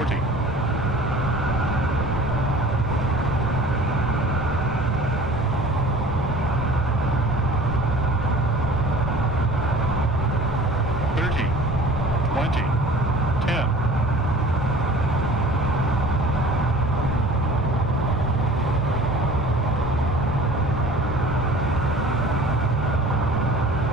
40.